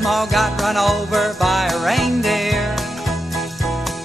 Grandma got run over by a reindeer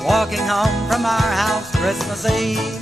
walking home from our house Christmas Eve.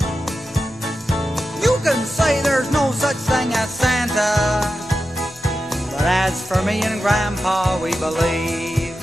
You can say there's no such thing as Santa, but as for me and Grandpa, we believe.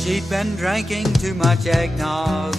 She'd been drinking too much eggnog,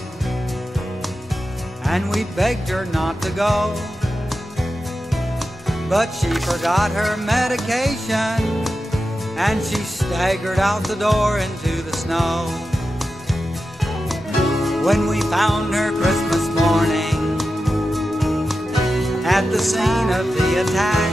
and we begged her not to go. But she forgot her medication, and she staggered out the door into the snow. When we found her Christmas morning at the scene of the attack,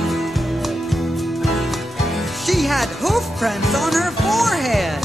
she had hoof prints on her forehead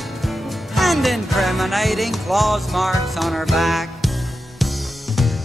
and incriminating claws marks on her back.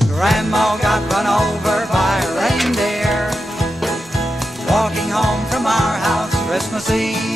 Grandma got run over by a reindeer walking home from our house Christmas Eve.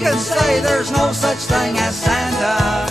Can say there's no such thing as Santa,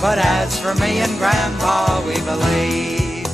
but as for me and Grandpa, we believe.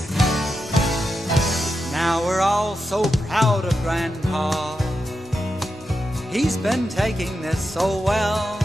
Now we're all so proud of Grandpa. He's been taking this so well.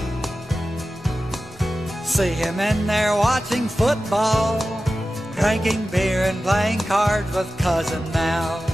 See him in there watching football, drinking beer and playing cards with Cousin Mel.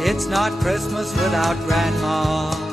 It's not Christmas without Grandma.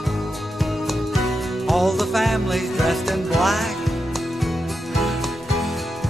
All the families dressed in black.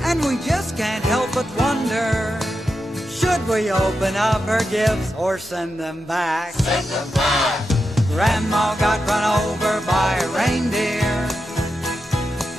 And we just can't help but wonder should we open up her gifts or send them back? Send them back. Grandma got run over by a reindeer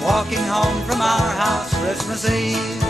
walking home from our house Christmas Eve.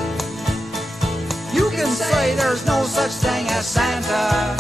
You can say there's no such thing as Santa,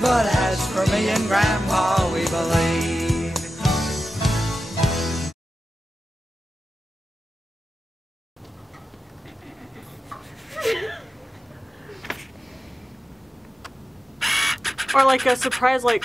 but as for me and Grandma, we believe. Or like a surprise, like.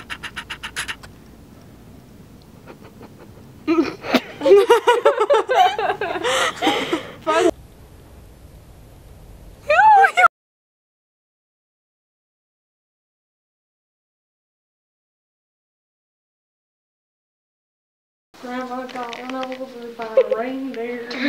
Grandma got run over by a reindeer.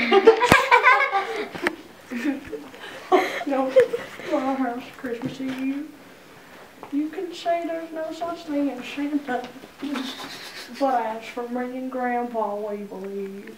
no, my house Christmas Eve. You can say there's no such thing as Santa, but as for me and Grandpa, we believe.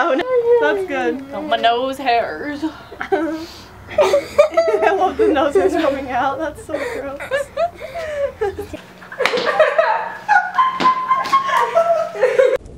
Oh no, that's good. On my nose hairs. I love the noses coming out. That's so gross.